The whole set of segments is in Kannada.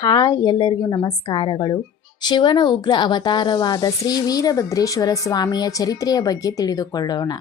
ಹಾಯ್ ಎಲ್ಲರಿಗೂ ನಮಸ್ಕಾರಗಳು. ಶಿವನ ಉಗ್ರ ಅವತಾರವಾದ ಶ್ರೀ ವೀರಭದ್ರೇಶ್ವರ ಸ್ವಾಮಿಯ ಚರಿತ್ರೆಯ ಬಗ್ಗೆ ತಿಳಿದುಕೊಳ್ಳೋಣ.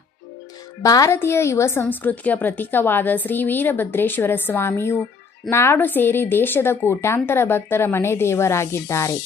ಭಾರತೀಯ ಯುವ ಸಂಸ್ಕೃತಿಯ ಪ್ರತೀಕವಾದ ಶ್ರೀ ವೀರಭದ್ರೇಶ್ವರ ಸ್ವಾಮಿಯು ನಾಡು ಸೇರಿ ದೇಶದ ಕೋಟ್ಯಾಂತರ ಭಕ್ತರ ಮನೆ ದೇವರಾಗಿದ್ದಾರೆ.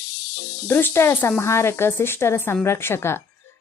ದುಷ್ಟರ ಸಂಹಾರಕ, ಶಿಷ್ಟರ ಸಂರಕ್ಷಕ,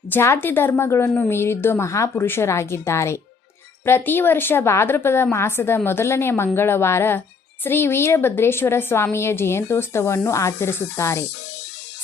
ಜಾತಿ ಧರ್ಮಗಳನ್ನು ಮೀರಿದ್ದು ಮಹಾಪುರುಷರಾಗಿದ್ದಾರೆ. ಪ್ರತಿ ವರ್ಷ ಭಾದ್ರಪದ ಮಾಸದ ಮೊದಲನೇ ಮಂಗಳವಾರ ಶ್ರೀ ವೀರಭದ್ರೇಶ್ವರ ಸ್ವಾಮಿಯ ಜಯಂತ್ಯೋತ್ಸವವನ್ನು ಆಚರಿಸುತ್ತಾರೆ.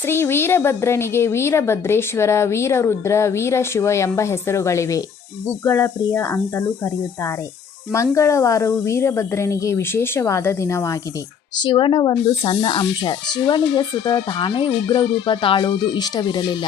ಶ್ರೀ ವೀರಭದ್ರನಿಗೆ ವೀರಭದ್ರೇಶ್ವರ, ವೀರರುದ್ರ, ವೀರಶಿವ ಎಂಬ ಹೆಸರುಗಳಿವೆ. ಗುಗ್ಗಳ ಪ್ರಿಯ ಅಂತಲೂ ಕರೆಯುತ್ತಾರೆ. ಮಂಗಳವಾರವು ವೀರಭದ್ರನಿಗೆ ವಿಶೇಷವಾದ ದಿನವಾಗಿದೆ. ಶಿವನ ಒಂದು ಸಣ್ಣ ಅಂಶ. ಶಿವನಿಗೆ ಸುತ ತಾನೇ ಉಗ್ರ ರೂಪ ತಾಳುವುದು ಇಷ್ಟವಿರಲಿಲ್ಲ.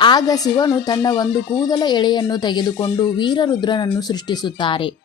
ಆಗ ಶಿವನು ತನ್ನ ಒಂದು ಕೂದಲ ಎಳೆಯನ್ನು ತೆಗೆದುಕೊಂಡು ವೀರರುದ್ರನನ್ನು ಸೃಷ್ಟಿಸುತ್ತಾರೆ.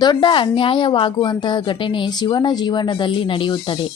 ದೊಡ್ಡ ಅನ್ಯಾಯವಾಗುವಂತಹ ಘಟನೆ ಶಿವನ ಜೀವನದಲ್ಲಿ ನಡೆಯುತ್ತದೆ.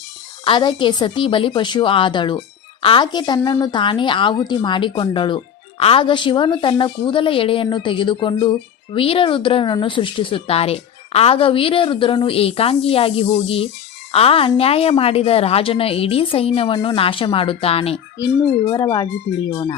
ಅದಕ್ಕೆ ಸತಿ ಬಲಿಪಶು ಆದಳು. ಆಕೆ ತನ್ನನ್ನು ತಾನೇ ಆಹುತಿ ಮಾಡಿಕೊಂಡಳು. ಆಗ ಶಿವನು ತನ್ನ ಕೂದಲ ಎಳೆಯನ್ನು ತೆಗೆದುಕೊಂಡು ವೀರರುದ್ರನನ್ನು ಸೃಷ್ಟಿಸುತ್ತಾರೆ. ಆಗ ವೀರರುದ್ರನು ಏಕಾಂಗಿಯಾಗಿ ಹೋಗಿ ಆ ಅನ್ಯಾಯ ಮಾಡಿದ ರಾಜನ ಇಡೀ ಸೈನ್ಯವನ್ನು ನಾಶ ಮಾಡುತ್ತಾನೆ ಇನ್ನು ವಿವರವಾಗಿ ತಿಳಿಯೋಣ.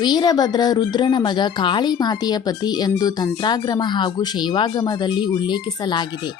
ವೀರಭದ್ರ ರುದ್ರನ ಮಗ ಕಾಳಿ ಮಾತೆಯ ಪತಿ ಎಂದು ತಂತ್ರಾಗ್ರಮ ಹಾಗೂ ಶೈವಾಗಮದಲ್ಲಿ ಉಲ್ಲೇಖಿಸಲಾಗಿದೆ.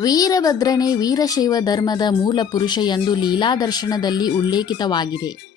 ವೀರಭದ್ರನೇ ವೀರಶೈವ ಧರ್ಮದ ಮೂಲ ಪುರುಷ ಎಂದು ಲೀಲಾದರ್ಶನದಲ್ಲಿ ಉಲ್ಲೇಖಿತವಾಗಿದೆ.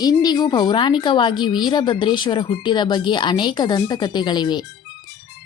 ಇಂದಿಗೂ ಪೌರಾಣಿಕವಾಗಿ ವೀರಭದ್ರೇಶ್ವರ ಹುಟ್ಟಿದ ಬಗ್ಗೆ ಅನೇಕ ದಂತಕಥೆಗಳಿವೆ.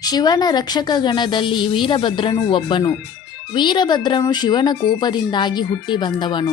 ಶಿವನ ರಕ್ಷಕ ಗಣದಲ್ಲಿ ವೀರಭದ್ರನು ಒಬ್ಬನು. ವೀರಭದ್ರನು ಶಿವನ ಕೋಪದಿಂದಾಗಿ ಹುಟ್ಟಿ ಬಂದವನು.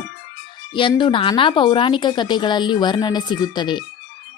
ಎಂದು ನಾನಾ ಪೌರಾಣಿಕ ಕಥೆಗಳಲ್ಲಿ ವರ್ಣನೆ ಸಿಗುತ್ತದೆ.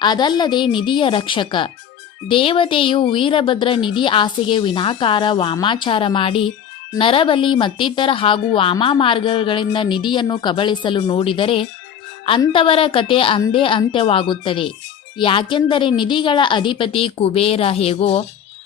ಅದಲ್ಲದೆ ನಿಧಿಯ ರಕ್ಷಕ. ದೇವತೆಯು ವೀರಭದ್ರ ನಿಧಿ ಆಸೆಗೆ ವಿನಾಕಾರ ವಾಮಾಚಾರ ಮಾಡಿ, ನರಬಲಿ ಮತ್ತಿತರ ಹಾಗೂ ವಾಮಾ ಮಾರ್ಗಗಳಿಂದ ನಿಧಿಯನ್ನು ಕಬಳಿಸಲು ನೋಡಿದರೆ ಅಂಥವರ ಕತೆ ಅಂದೇ ಅಂತ್ಯವಾಗುತ್ತದೆ. ಯಾಕೆಂದರೆ ನಿಧಿಗಳ ಅಧಿಪತಿ ಕುಬೇರ ಹೇಗೋ,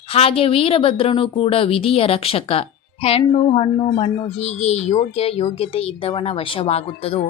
ಹಾಗೆ ವೀರಭದ್ರನು ಕೂಡ ವಿಧಿಯ ರಕ್ಷಕ. ಹೆಣ್ಣು, ಹಣ್ಣು, ಮಣ್ಣು ಹೀಗೆ ಯೋಗ್ಯ ಯೋಗ್ಯತೆ ಇದ್ದವನ ವಶವಾಗುತ್ತದೋ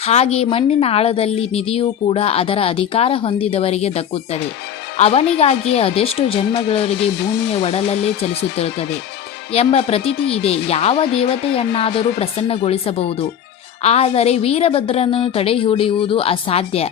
ಹಾಗೆ ಮಣ್ಣಿನ ಆಳದಲ್ಲಿ ನಿಧಿಯೂ ಕೂಡ ಅದರ ಅಧಿಕಾರ ಹೊಂದಿದವರಿಗೆ ದಕ್ಕುತ್ತದೆ. ಅವನಿಗಾಗಿಯೇ ಅದೆಷ್ಟು ಜನ್ಮಗಳವರಿಗೆ ಭೂಮಿಯ ಒಡಲಲ್ಲೇ ಚಲಿಸುತ್ತಿರುತ್ತದೆ ಎಂಬ ಪ್ರತೀತಿ ಇದೆ. ಯಾವ ದೇವತೆಯನ್ನಾದರೂ ಪ್ರಸನ್ನಗೊಳಿಸಬಹುದು. ಆದರೆ ವೀರಭದ್ರನನ್ನು ತಡೆಹಿಡಿಯುವುದು ಅಸಾಧ್ಯ.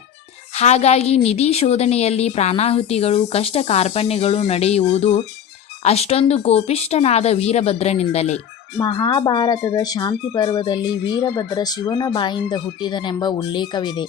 ಹಾಗಾಗಿ ನಿಧಿ ಶೋಧನೆಯಲ್ಲಿ ಪ್ರಾಣಾಹುತಿಗಳು, ಕಷ್ಟ ಕಾರ್ಪಣ್ಯಗಳು ನಡೆಯುವುದು ಅಷ್ಟೊಂದು ಕೋಪಿಷ್ಠನಾದ ವೀರಭದ್ರನಿಂದಲೇ. ಮಹಾಭಾರತದ ಶಾಂತಿ ಪರ್ವದಲ್ಲಿ ವೀರಭದ್ರ ಶಿವನ ಬಾಯಿಂದ ಹುಟ್ಟಿದನೆಂಬ ಉಲ್ಲೇಖವಿದೆ.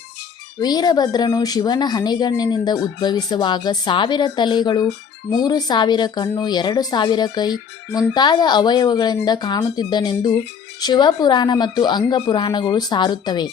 ವೀರಭದ್ರನು ಶಿವನ ಹನಿಗಣ್ಣಿನಿಂದ ಉದ್ಭವಿಸುವಾಗ ಸಾವಿರ ತಲೆಗಳು, ಮೂರು ಸಾವಿರ ಕಣ್ಣು, ಎರಡು ಸಾವಿರ ಕೈ ಮುಂತಾದ ಅವಯವಗಳಿಂದ ಕಾಣುತ್ತಿದ್ದನೆಂದು ಶಿವಪುರಾಣ ಮತ್ತು ಅಂಗಪುರಾಣಗಳು ಸಾರುತ್ತವೆ.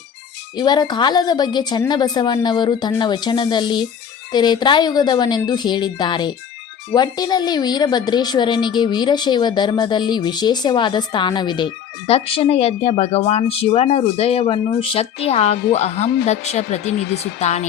ಇವರ ಕಾಲದ ಬಗ್ಗೆ ಚನ್ನಬಸವಣ್ಣವರು ತನ್ನ ವಚನದಲ್ಲಿ ತ್ರೇತಾಯುಗದವನೆಂದು ಹೇಳಿದ್ದಾರೆ. ಒಟ್ಟಿನಲ್ಲಿ ವೀರಭದ್ರೇಶ್ವರನಿಗೆ ವೀರಶೈವ ಧರ್ಮದಲ್ಲಿ ವಿಶೇಷವಾದ ಸ್ಥಾನವಿದೆ. ದಕ್ಷಿಣ ಯಜ್ಞ ಭಗವಾನ್ ಶಿವನ ಹೃದಯವನ್ನು ಶಕ್ತಿ ಹಾಗೂ ಅಹಂ ದಕ್ಷ ಪ್ರತಿನಿಧಿಸುತ್ತಾನೆ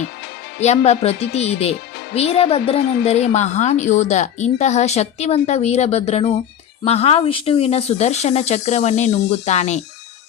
ಎಂಬ ಪ್ರತೀತಿ ಇದೆ. ವೀರಭದ್ರನೆಂದರೆ ಮಹಾನ್ ಯೋಧ. ಇಂತಹ ಶಕ್ತಿವಂತ ವೀರಭದ್ರನು ಮಹಾವಿಷ್ಣುವಿನ ಸುದರ್ಶನ ಚಕ್ರವನ್ನೇ ನುಂಗುತ್ತಾನೆ.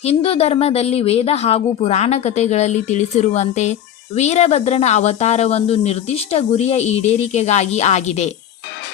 ಹಿಂದೂ ಧರ್ಮದಲ್ಲಿ ವೇದ ಹಾಗೂ ಪುರಾಣ ಕಥೆಗಳಲ್ಲಿ ತಿಳಿಸಿರುವಂತೆ ವೀರಭದ್ರನ ಅವತಾರವೊಂದು ನಿರ್ದಿಷ್ಟ ಗುರಿಯ ಈಡೇರಿಕೆಗಾಗಿ ಆಗಿದೆ.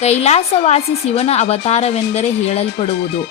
ಕೈಲಾಸವಾಸಿ ಶಿವನ ಅವತಾರವೆಂದರೆ ಹೇಳಲ್ಪಡುವುದು.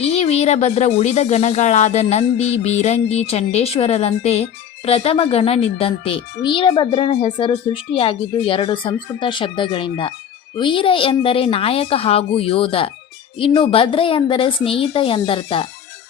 ಈ ವೀರಭದ್ರ ಉಳಿದ ಗಣಗಳಾದ ನಂದಿ, ಬೀರಂಗಿ, ಚಂಡೇಶ್ವರರಂತೆ ಪ್ರಥಮ ಗಣನಿದ್ದಂತೆ ವೀರಭದ್ರನ ಹೆಸರು ಸೃಷ್ಟಿಯಾಗಿದ್ದು ಎರಡು ಸಂಸ್ಕೃತ ಶಬ್ದಗಳಿಂದ. ವೀರ ಎಂದರೆ ನಾಯಕ ಹಾಗೂ ಯೋಧ. ಇನ್ನು ಭದ್ರ ಎಂದರೆ ಸ್ನೇಹಿತ ಎಂದರ್ಥ.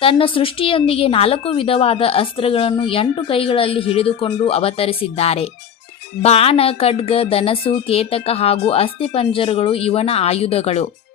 ತನ್ನ ಸೃಷ್ಟಿಯೊಂದಿಗೆ ನಾಲ್ಕು ವಿಧವಾದ ಅಸ್ತ್ರಗಳನ್ನು ಎಂಟು ಕೈಗಳಲ್ಲಿ ಹಿಡಿದುಕೊಂಡು ಅವತರಿಸಿದ್ದಾರೆ. ಬಾಣ, ಖಡ್ಗ, ಧನಸು, ಕೇತಕ ಹಾಗೂ ಅಸ್ಥಿಪಂಜರಗಳು ಇವನ ಆಯುಧಗಳು.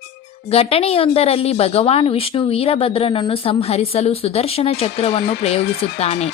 ಘಟನೆಯೊಂದರಲ್ಲಿ ಭಗವಾನ್ ವಿಷ್ಣು ವೀರಭದ್ರನನ್ನು ಸಂಹರಿಸಲು ಸುದರ್ಶನ ಚಕ್ರವನ್ನು ಪ್ರಯೋಗಿಸುತ್ತಾನೆ.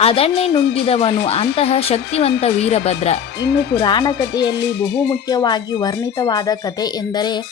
ಅದನ್ನೇ ನುಂಗಿದವನು ಅಂತಹ ಶಕ್ತಿವಂತ ವೀರಭದ್ರ. ಇನ್ನು ಪುರಾಣ ಕಥೆಯಲ್ಲಿ ಬಹುಮುಖ್ಯವಾಗಿ ವರ್ಣಿತವಾದ ಕತೆ ಎಂದರೆ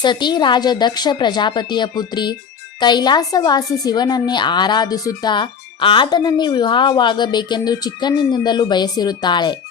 ಸತೀರಾಜ ದಕ್ಷ ಪ್ರಜಾಪತಿಯ ಪುತ್ರಿ ಕೈಲಾಸವಾಸಿ ಶಿವನನ್ನೇ ಆರಾಧಿಸುತ್ತಾ, ಆತನನ್ನೇ ವಿವಾಹವಾಗಬೇಕೆಂದು ಚಿಕ್ಕಂದಿನಿಂದಲೂ ಬಯಸಿರುತ್ತಾಳೆ.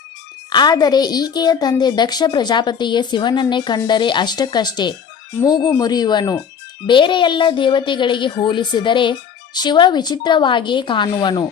ಆದರೆ ಈಕೆಯ ತಂದೆ ದಕ್ಷ ಪ್ರಜಾಪತಿಗೆ ಶಿವನನ್ನೇ ಕಂಡರೆ ಅಷ್ಟಕ್ಕಷ್ಟೇ ಮೂಗು ಮುರಿಯುವನು. ಬೇರೆ ಎಲ್ಲ ದೇವತೆಗಳಿಗೆ ಹೋಲಿಸಿದರೆ ಶಿವ ವಿಚಿತ್ರವಾಗಿಯೇ ಕಾಣುವನು.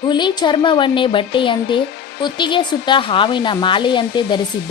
ಹುಲಿ ಚರ್ಮವನ್ನೇ ಬಟ್ಟೆಯಂತೆ, ಕುತ್ತಿಗೆ ಸುತ್ತ ಹಾವಿನ ಮಾಲೆಯಂತೆ ಧರಿಸಿದ್ದ.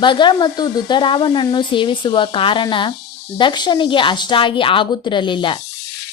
ಬಗ ಮತ್ತು ದುತರಾವನನ್ನು ಸೇವಿಸುವ ಕಾರಣ ದಕ್ಷನಿಗೆ ಅಷ್ಟಾಗಿ ಆಗುತ್ತಿರಲಿಲ್ಲ.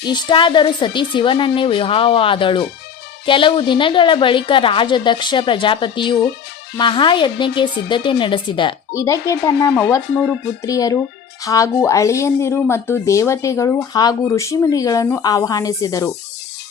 ಇಷ್ಟಾದರೂ ಸತಿ ಶಿವನನ್ನೇ ವಿವಾಹವಾದಳು. ಕೆಲವು ದಿನಗಳ ಬಳಿಕ ರಾಜದಕ್ಷ ಪ್ರಜಾಪತಿಯು ಮಹಾಯಜ್ಞಕ್ಕೆ ಸಿದ್ಧತೆ ನಡೆಸಿದ. ಇದಕ್ಕೆ ತನ್ನ ಮೂವತ್ತ್ಮೂರು ಪುತ್ರಿಯರು ಹಾಗೂ ಅಳಿಯಂದಿರು ಮತ್ತು ದೇವತೆಗಳು ಹಾಗೂ ಋಷಿಮುನಿಗಳನ್ನು ಆಹ್ವಾನಿಸಿದರು.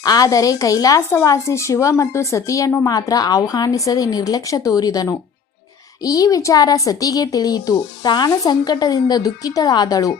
ಆದರೆ ಕೈಲಾಸವಾಸಿ ಶಿವ ಮತ್ತು ಸತಿಯನ್ನು ಮಾತ್ರ ಆಹ್ವಾನಿಸದೆ ನಿರ್ಲಕ್ಷ್ಯ ತೋರಿದನು. ಈ ವಿಚಾರ ಸತಿಗೆ ತಿಳಿಯಿತು. ಪ್ರಾಣ ಸಂಕಟದಿಂದ ದುಃಖಿತಳಾದಳು.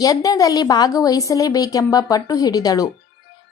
ಯಜ್ಞದಲ್ಲಿ ಭಾಗವಹಿಸಲೇಬೇಕೆಂಬ ಪಟ್ಟು ಹಿಡಿದಳು.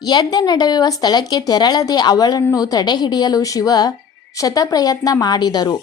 ಯಜ್ಞ ನಡೆಯುವ ಸ್ಥಳಕ್ಕೆ ತೆರಳದೆ ಅವಳನ್ನು ತಡೆಹಿಡಿಯಲು ಶಿವ ಶತಪ್ರಯತ್ನ ಮಾಡಿದರು.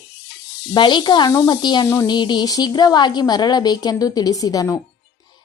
ಬಳಿಕ ಅನುಮತಿಯನ್ನು ನೀಡಿ ಶೀಘ್ರವಾಗಿ ಮರಳಬೇಕೆಂದು ತಿಳಿಸಿದನು.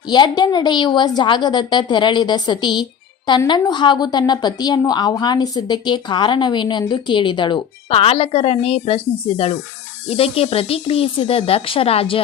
ಯಜ್ಞ ನಡೆಯುವ ಜಾಗದತ್ತ ತೆರಳಿದ ಸತಿ ತನ್ನನ್ನು ಹಾಗೂ ತನ್ನ ಪತಿಯನ್ನು ಆಹ್ವಾನಿಸಿದ್ದಕ್ಕೆ ಕಾರಣವೇನು ಎಂದು ಕೇಳಿದಳು. ಪಾಲಕರನ್ನೇ ಪ್ರಶ್ನಿಸಿದಳು. ಇದಕ್ಕೆ ಪ್ರತಿಕ್ರಿಯಿಸಿದ ದಕ್ಷ ರಾಜ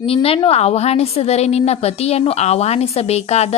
ನಿನ್ನನ್ನು ಆಹ್ವಾನಿಸಿದರೆ ನಿನ್ನ ಪತಿಯನ್ನು ಆಹ್ವಾನಿಸಬೇಕಾದ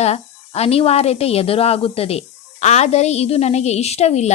ಅನಿವಾರ್ಯತೆ ಎದುರಾಗುತ್ತದೆ. ಆದರೆ ಇದು ನನಗೆ ಇಷ್ಟವಿಲ್ಲ.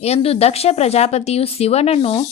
ಎಂದು ದಕ್ಷ ಪ್ರಜಾಪತಿಯು ಶಿವನನ್ನು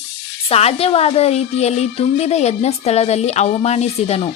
ಸಾಧ್ಯವಾದ ರೀತಿಯಲ್ಲಿ ತುಂಬಿದ ಯಜ್ಞ ಸ್ಥಳದಲ್ಲಿ ಅವಮಾನಿಸಿದನು.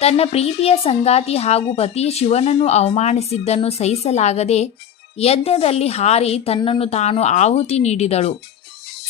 ತನ್ನ ಪ್ರೀತಿಯ ಸಂಗಾತಿ ಹಾಗೂ ಪತಿ ಶಿವನನ್ನು ಅವಮಾನಿಸಿದ್ದನ್ನು ಸಹಿಸಲಾಗದೆ ಯಜ್ಞದಲ್ಲಿ ಹಾರಿ ತನ್ನನ್ನು ತಾನು ಆಹುತಿ ನೀಡಿದಳು.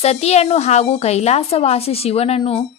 ಸತಿಯನ್ನು ಹಾಗೂ ಕೈಲಾಸವಾಸಿ ಶಿವನನ್ನು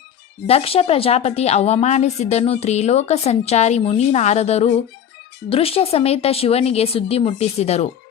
ದಕ್ಷ ಪ್ರಜಾಪತಿ ಅವಮಾನಿಸಿದ್ದನ್ನು ತ್ರಿಲೋಕ ಸಂಚಾರಿ ಮುನಿ ನಾರದರು ದೃಶ್ಯ ಸಮೇತ ಶಿವನಿಗೆ ಸುದ್ದಿ ಮುಟ್ಟಿಸಿದರು.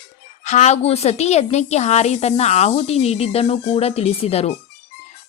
ಹಾಗೂ ಸತಿ ಯಜ್ಞಕ್ಕೆ ಹಾರಿ ತನ್ನ ಆಹುತಿ ನೀಡಿದ್ದನ್ನು ಕೂಡ ತಿಳಿಸಿದರು.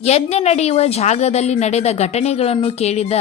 ಯಜ್ಞ ನಡೆಯುವ ಜಾಗದಲ್ಲಿ ನಡೆದ ಘಟನೆಗಳನ್ನು ಕೇಳಿದ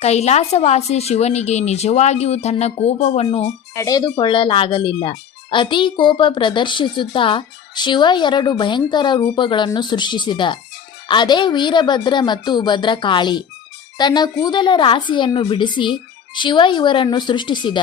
ಕೈಲಾಸವಾಸಿ ಶಿವನಿಗೆ ನಿಜವಾಗಿಯೂ ತನ್ನ ಕೋಪವನ್ನು ತಡೆದುಕೊಳ್ಳಲಾಗಲಿಲ್ಲ. ಅತಿ ಕೋಪ ಪ್ರದರ್ಶಿಸುತ್ತಾ ಶಿವ ಎರಡು ಭಯಂಕರ ರೂಪಗಳನ್ನು ಸೃಷ್ಟಿಸಿದ. ಅದೇ ವೀರಭದ್ರ ಮತ್ತು ಭದ್ರಕಾಳಿ. ತನ್ನ ಕೂದಲ ರಾಶಿಯನ್ನು ಬಿಡಿಸಿ ಶಿವ ಇವರನ್ನು ಸೃಷ್ಟಿಸಿದ.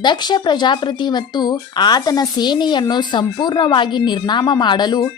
ದಕ್ಷ ಪ್ರಜಾಪತಿ ಮತ್ತು ಆತನ ಸೇನೆಯನ್ನು ಸಂಪೂರ್ಣವಾಗಿ ನಿರ್ನಾಮ ಮಾಡಲು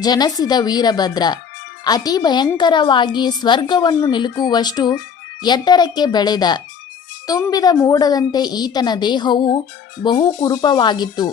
ಜನಿಸಿದ ವೀರಭದ್ರ. ಅತಿ ಭಯಂಕರವಾಗಿ ಸ್ವರ್ಗವನ್ನು ನಿಲುಕುವಷ್ಟು ಎತ್ತರಕ್ಕೆ ಬೆಳೆದ. ತುಂಬಿದ ಮೋಡದಂತೆ ಈತನ ದೇಹವು ಬಹು ಕುರುಪವಾಗಿತ್ತು.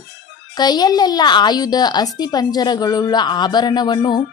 ಕೈಯಲ್ಲೆಲ್ಲ ಆಯುಧ ಅಸ್ಥಿಪಂಜರಗಳುಳ್ಳ ಆಭರಣವನ್ನು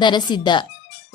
ಧರಿಸಿದ್ದ.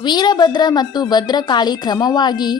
ವೀರಭದ್ರ ಮತ್ತು ಭದ್ರಕಾಳಿ ಕ್ರಮವಾಗಿ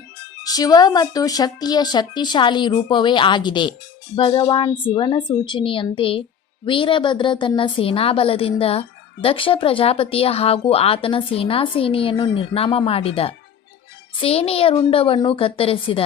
ಶಿವ ಮತ್ತು ಶಕ್ತಿಯ ಶಕ್ತಿಶಾಲಿ ರೂಪವೇ ಆಗಿದೆ. ಭಗವಾನ್ ಶಿವನ ಸೂಚನೆಯಂತೆ ವೀರಭದ್ರ ತನ್ನ ಸೇನಾಬಲದಿಂದ ದಕ್ಷ ಪ್ರಜಾಪತಿಯ ಹಾಗೂ ಆತನ ಸೇನಾ ಸೇನೆಯನ್ನು ನಿರ್ನಾಮ ಮಾಡಿದ. ಸೇನೆಯ ರುಂಡವನ್ನು ಕತ್ತರಿಸಿದ.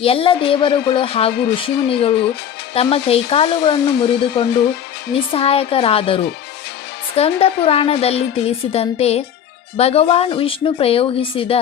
ಎಲ್ಲ ದೇವರುಗಳು ಹಾಗೂ ಋಷಿಮುನಿಗಳು ತಮ್ಮ ಕೈಕಾಲುಗಳನ್ನು ಮುರಿದುಕೊಂಡು ನಿಸ್ಸಹಾಯಕರಾದರು. ಸ್ಕಂದ ಪುರಾಣದಲ್ಲಿ ತಿಳಿಸಿದಂತೆ ಭಗವಾನ್ ವಿಷ್ಣು ಪ್ರಯೋಗಿಸಿದ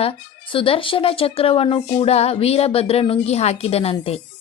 ಸುದರ್ಶನ ಚಕ್ರವನ್ನು ಕೂಡ ವೀರಭದ್ರ ನುಂಗಿ ಹಾಕಿದನಂತೆ.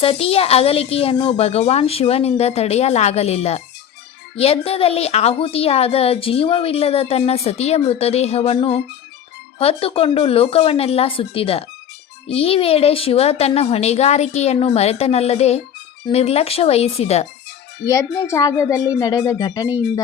ಸತಿಯ ಅಗಲಿಕೆಯನ್ನು ಭಗವಾನ್ ಶಿವನಿಂದ ತಡೆಯಲಾಗಲಿಲ್ಲ. ಯಜ್ಞದಲ್ಲಿ ಆಹುತಿಯಾದ ಜೀವವಿಲ್ಲದ ತನ್ನ ಸತಿಯ ಮೃತದೇಹವನ್ನು ಹೊತ್ತುಕೊಂಡು ಲೋಕವನ್ನೆಲ್ಲ ಸುತ್ತಿದ. ಈ ವೇಳೆ ಶಿವ ತನ್ನ ಹೊಣೆಗಾರಿಕೆಯನ್ನು ಮರೆತನಲ್ಲದೆ ನಿರ್ಲಕ್ಷ್ಯ ವಹಿಸಿದ ಯಜ್ಞ ಜಾಗದಲ್ಲಿ ನಡೆದ ಘಟನೆಯಿಂದ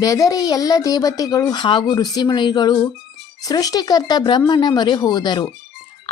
ಬೆದರಿ ಎಲ್ಲ ದೇವತೆಗಳು ಹಾಗೂ ಋಷಿಮುನಿಗಳು ಸೃಷ್ಟಿಕರ್ತ ಬ್ರಹ್ಮನ ಮೊರೆ ಹೋದರು.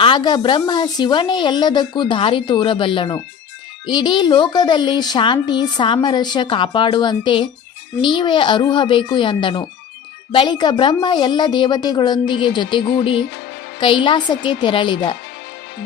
ಆಗ ಬ್ರಹ್ಮ ಶಿವನೇ ಎಲ್ಲದಕ್ಕೂ ದಾರಿ ತೋರಬಲ್ಲನು. ಇಡೀ ಲೋಕದಲ್ಲಿ ಶಾಂತಿ ಸಾಮರಸ್ಯ ಕಾಪಾಡುವಂತೆ ನೀವೇ ಅರುಹಬೇಕು ಎಂದನು. ಬಳಿಕ ಬ್ರಹ್ಮ ಎಲ್ಲ ದೇವತೆಗಳೊಂದಿಗೆ ಜೊತೆಗೂಡಿ ಕೈಲಾಸಕ್ಕೆ ತೆರಳಿದ.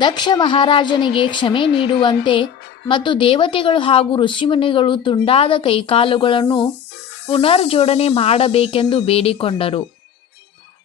ದಕ್ಷ ಮಹಾರಾಜನಿಗೆ ಕ್ಷಮೆ ನೀಡುವಂತೆ ಮತ್ತು ದೇವತೆಗಳು ಹಾಗೂ ಋಷಿಮುನಿಗಳು ತುಂಡಾದ ಕೈಕಾಲುಗಳನ್ನು ಪುನರ್ಜೋಡಣೆ ಮಾಡಬೇಕೆಂದು ಬೇಡಿಕೊಂಡರು.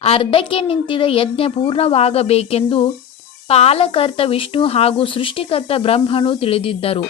ಅರ್ಧಕ್ಕೆ ನಿಂತಿದ ಯಜ್ಞ ಪೂರ್ಣವಾಗಬೇಕೆಂದು ಪಾಲಕರ್ತ ವಿಷ್ಣು ಹಾಗೂ ಸೃಷ್ಟಿಕರ್ತ ಬ್ರಹ್ಮನು ತಿಳಿದಿದ್ದರು.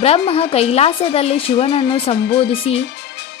ಬ್ರಹ್ಮ ಕೈಲಾಸದಲ್ಲಿ ಶಿವನನ್ನು ಸಂಬೋಧಿಸಿ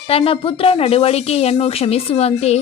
ತನ್ನ ಪುತ್ರ ನಡವಳಿಕೆಯನ್ನು ಕ್ಷಮಿಸುವಂತೆ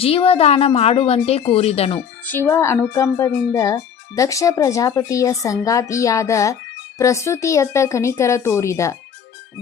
ಜೀವದಾನ ಮಾಡುವಂತೆ ಕೋರಿದನು. ಶಿವ ಅನುಕಂಪದಿಂದ ದಕ್ಷ ಪ್ರಜಾಪತಿಯ ಸಂಗಾತಿಯಾದ ಪ್ರಸ್ತುತಿಯತ್ತ ಕನಿಕರ ತೋರಿದ.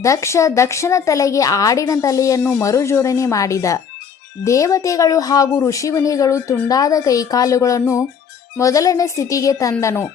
ದಕ್ಷ ದಕ್ಷನ ತಲೆಗೆ ಆಡಿನ ತಲೆಯನ್ನು ಮರುಜೋಡಣೆ ಮಾಡಿದ. ದೇವತೆಗಳು ಹಾಗೂ ಋಷಿಮುನಿಗಳು ತುಂಡಾದ ಕೈಕಾಲುಗಳನ್ನು ಮೊದಲನೇ ಸ್ಥಿತಿಗೆ ತಂದನು.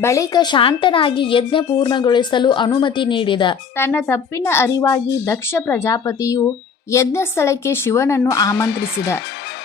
ಬಳಿಕ ಶಾಂತನಾಗಿ ಯಜ್ಞ ಪೂರ್ಣಗೊಳಿಸಲು ಅನುಮತಿ ನೀಡಿದ. ತನ್ನ ತಪ್ಪಿನ ಅರಿವಾಗಿ ದಕ್ಷ ಪ್ರಜಾಪತಿಯು ಯಜ್ಞ ಸ್ಥಳಕ್ಕೆ ಶಿವನನ್ನು ಆಮಂತ್ರಿಸಿದ.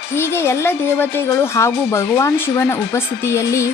ಹೀಗೆ ಎಲ್ಲ ದೇವತೆಗಳು ಹಾಗೂ ಭಗವಾನ್ ಶಿವನ ಉಪಸ್ಥಿತಿಯಲ್ಲಿ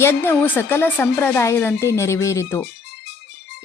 ಯಜ್ಞವು ಸಕಲ ಸಂಪ್ರದಾಯದಂತೆ ನೆರವೇರಿತು.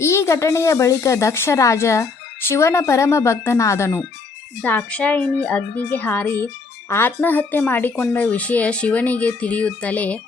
ಈ ಘಟನೆಯ ಬಳಿಕ ದಕ್ಷ ರಾಜ ಶಿವನ ಪರಮ ಭಕ್ತನಾದನು. ದಾಕ್ಷಾಯಿಣಿ ಅಗ್ನಿಗೆ ಹಾರಿ ಆತ್ಮಹತ್ಯೆ ಮಾಡಿಕೊಂಡ ವಿಷಯ ಶಿವನಿಗೆ ತಿಳಿಯುತ್ತಲೇ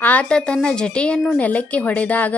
ಆತ ತನ್ನ ಜಟೆಯನ್ನು ನೆಲಕ್ಕೆ ಹೊಡೆದಾಗ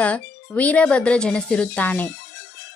ವೀರಭದ್ರ ಜನಿಸಿರುತ್ತಾನೆ.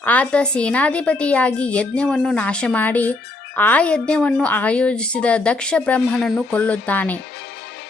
ಆತ ಸೇನಾಧಿಪತಿಯಾಗಿ ಯಜ್ಞವನ್ನು ನಾಶ ಮಾಡಿ ಆ ಯಜ್ಞವನ್ನು ಆಯೋಜಿಸಿದ ದಕ್ಷ ಬ್ರಹ್ಮನನ್ನು ಕೊಲ್ಲುತ್ತಾನೆ.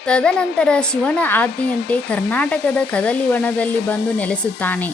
ತದನಂತರ ಶಿವನ ಆಜ್ಞೆಯಂತೆ ಕರ್ನಾಟಕದ ಕದಲಿವನದಲ್ಲಿ ಬಂದು ನೆಲೆಸುತ್ತಾನೆ.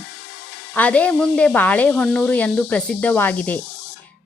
ಅದೇ ಮುಂದೆ ಬಾಳೆಹೊನ್ನೂರು ಎಂದು ಪ್ರಸಿದ್ಧವಾಗಿದೆ.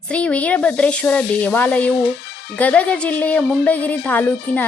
ಶ್ರೀ ವೀರಭದ್ರೇಶ್ವರ ದೇವಾಲಯವು ಗದಗ ಜಿಲ್ಲೆಯ ಮುಂಡಗಿರಿ ತಾಲೂಕಿನ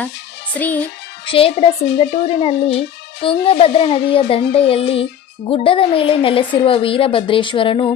ಶ್ರೀ ಕ್ಷೇತ್ರ ಸಿಂಗಟೂರಿನಲ್ಲಿ ತುಂಗಭದ್ರ ನದಿಯ ದಂಡೆಯಲ್ಲಿ ಗುಡ್ಡದ ಮೇಲೆ ನೆಲೆಸಿರುವ ವೀರಭದ್ರೇಶ್ವರನು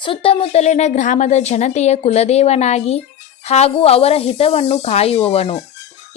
ಸುತ್ತಮುತ್ತಲಿನ ಗ್ರಾಮದ ಜನತೆಯ ಕುಲದೇವನಾಗಿ ಹಾಗೂ ಅವರ ಹಿತವನ್ನು ಕಾಯುವವನು.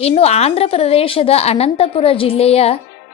ಇನ್ನು ಆಂಧ್ರ ಪ್ರದೇಶದ ಅನಂತಪುರ ಜಿಲ್ಲೆಯ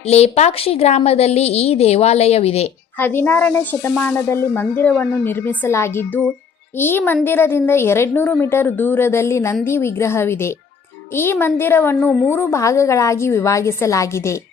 ಲೇಪಾಕ್ಷಿ ಗ್ರಾಮದಲ್ಲಿ ಈ ದೇವಾಲಯವಿದೆ. ಹದಿನಾರನೇ ಶತಮಾನದಲ್ಲಿ ಮಂದಿರವನ್ನು ನಿರ್ಮಿಸಲಾಗಿದ್ದು ಈ ಮಂದಿರದಿಂದ ಎರಡ್ನೂರು ಮೀಟರ್ ದೂರದಲ್ಲಿ ನಂದಿ ವಿಗ್ರಹವಿದೆ. ಈ ಮಂದಿರವನ್ನು ಮೂರು ಭಾಗಗಳಾಗಿ ವಿಭಾಗಿಸಲಾಗಿದೆ.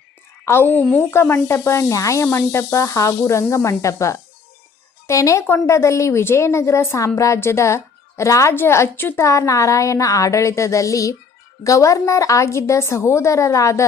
ಅವು ಮೂಕ ಮಂಟಪ, ನ್ಯಾಯ ಮಂಟಪ ಹಾಗೂ ರಂಗಮಂಟಪ ತೆನೆಕೊಂಡದಲ್ಲಿ ವಿಜಯನಗರ ಸಾಮ್ರಾಜ್ಯದ ರಾಜ ಅಚ್ಯುತಾನಾರಾಯಣ ಆಡಳಿತದಲ್ಲಿ ಗವರ್ನರ್ ಆಗಿದ್ದ ಸಹೋದರರಾದ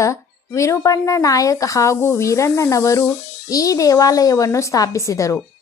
ವಿರುಪಣ್ಣ ನಾಯಕ್ ಹಾಗೂ ವೀರಣ್ಣನವರು ಈ ದೇವಾಲಯವನ್ನು ಸ್ಥಾಪಿಸಿದರು.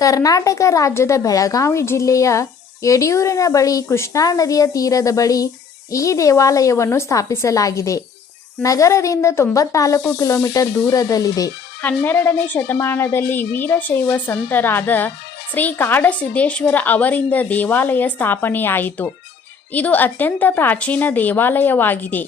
ಕರ್ನಾಟಕ ರಾಜ್ಯದ ಬೆಳಗಾವಿ ಜಿಲ್ಲೆಯ ಯಡಿಯೂರಿನ ಬಳಿ ಕೃಷ್ಣಾ ನದಿಯ ತೀರದ ಬಳಿ ಈ ದೇವಾಲಯವನ್ನು ಸ್ಥಾಪಿಸಲಾಗಿದೆ. ನಗರದಿಂದ ತೊಂಬತ್ನಾಲ್ಕು ಕಿಲೋಮೀಟರ್ ದೂರದಲ್ಲಿದೆ. ಹನ್ನೆರಡನೇ ಶತಮಾನದಲ್ಲಿ ವೀರಶೈವ ಸಂತರಾದ ಶ್ರೀ ಕಾಡಸಿದ್ದೇಶ್ವರ ಅವರಿಂದ ದೇವಾಲಯ ಸ್ಥಾಪನೆಯಾಯಿತು. ಇದು ಅತ್ಯಂತ ಪ್ರಾಚೀನ ದೇವಾಲಯವಾಗಿದೆ.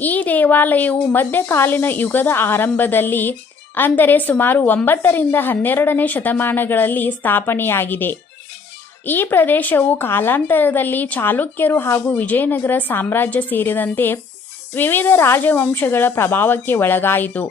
ಈ ದೇವಾಲಯವು ಮಧ್ಯಕಾಲೀನ ಯುಗದ ಆರಂಭದಲ್ಲಿ ಅಂದರೆ ಸುಮಾರು ಒಂಬತ್ತರಿಂದ ಹನ್ನೆರಡನೇ ಶತಮಾನಗಳಲ್ಲಿ ಸ್ಥಾಪನೆಯಾಗಿದೆ. ಈ ಪ್ರದೇಶವು ಕಾಲಾಂತರದಲ್ಲಿ ಚಾಲುಕ್ಯರು ಹಾಗೂ ವಿಜಯನಗರ ಸಾಮ್ರಾಜ್ಯ ಸೇರಿದಂತೆ ವಿವಿಧ ರಾಜವಂಶಗಳ ಪ್ರಭಾವಕ್ಕೆ ಒಳಗಾಯಿತು.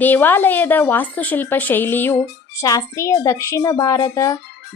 ದೇವಾಲಯದ ವಾಸ್ತುಶಿಲ್ಪ ಶೈಲಿಯು ಶಾಸ್ತ್ರೀಯ ದಕ್ಷಿಣ ಭಾರತ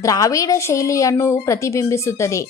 ದ್ರಾವಿಡ ಶೈಲಿಯನ್ನು ಪ್ರತಿಬಿಂಬಿಸುತ್ತದೆ.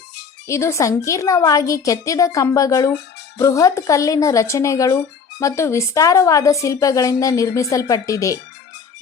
ಇದು ಸಂಕೀರ್ಣವಾಗಿ ಕೆತ್ತಿದ ಕಂಬಗಳು, ಬೃಹತ್ ಕಲ್ಲಿನ ರಚನೆಗಳು ಮತ್ತು ವಿಸ್ತಾರವಾದ ಶಿಲ್ಪಗಳಿಂದ ನಿರ್ಮಿಸಲ್ಪಟ್ಟಿದೆ.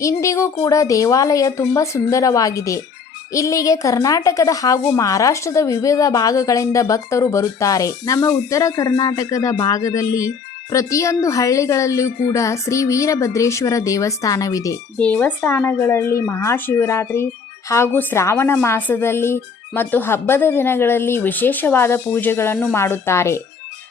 ಇಂದಿಗೂ ಕೂಡ ದೇವಾಲಯ ತುಂಬ ಸುಂದರವಾಗಿದೆ. ಇಲ್ಲಿಗೆ ಕರ್ನಾಟಕದ ಹಾಗೂ ಮಹಾರಾಷ್ಟ್ರದ ವಿವಿಧ ಭಾಗಗಳಿಂದ ಭಕ್ತರು ಬರುತ್ತಾರೆ. ನಮ್ಮ ಉತ್ತರ ಕರ್ನಾಟಕದ ಭಾಗದಲ್ಲಿ ಪ್ರತಿಯೊಂದು ಹಳ್ಳಿಗಳಲ್ಲೂ ಕೂಡ ಶ್ರೀ ವೀರಭದ್ರೇಶ್ವರ ದೇವಸ್ಥಾನವಿದೆ. ದೇವಸ್ಥಾನಗಳಲ್ಲಿ ಮಹಾಶಿವರಾತ್ರಿ ಹಾಗೂ ಶ್ರಾವಣ ಮಾಸದಲ್ಲಿ ಮತ್ತು ಹಬ್ಬದ ದಿನಗಳಲ್ಲಿ ವಿಶೇಷವಾದ ಪೂಜೆಗಳನ್ನು ಮಾಡುತ್ತಾರೆ.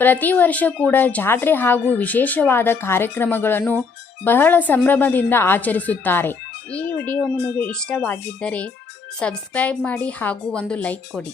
ಪ್ರತಿ ವರ್ಷ ಕೂಡ ಜಾತ್ರೆ ಹಾಗೂ ವಿಶೇಷವಾದ ಕಾರ್ಯಕ್ರಮಗಳನ್ನು ಬಹಳ ಸಂಭ್ರಮದಿಂದ ಆಚರಿಸುತ್ತಾರೆ. ಈ ವಿಡಿಯೋ ನಿಮಗೆ ಇಷ್ಟವಾಗಿದ್ದರೆ ಸಬ್ಸ್ಕ್ರೈಬ್ ಮಾಡಿ ಹಾಗೂ ಒಂದು ಲೈಕ್ ಕೊಡಿ.